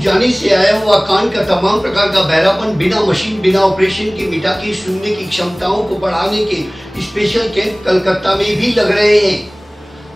जाने से आया हुआ कान का तमाम प्रकार का बहरापन बिना मशीन, बिना ऑपरेशन के मिटा के सुनने की क्षमताओं को बढ़ाने के स्पेशल कैंप कलकत्ता में भी लग रहे हैं।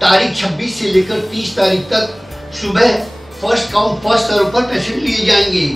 तारीख 26 से लेकर 30 तारीख तक सुबह फ़र्स्ट काउंट फ़र्स्ट स्तर पर पेशेंट लिए जाएँगे।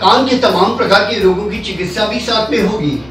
कान के तमाम प्रकार के रोगों की चिकित्सा भी साथ में होगी।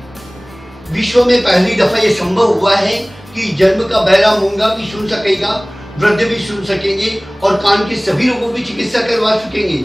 विश्व में पहली दफ़ा यह संभव हुआ है कि जन्म का बहरा मूँगा भी सुन सकेगा। वृद्ध भी सुन सकेंगे और कान के सभी रोगों की चिकित्सा करवा सकेंगे।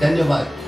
धन्यवाद।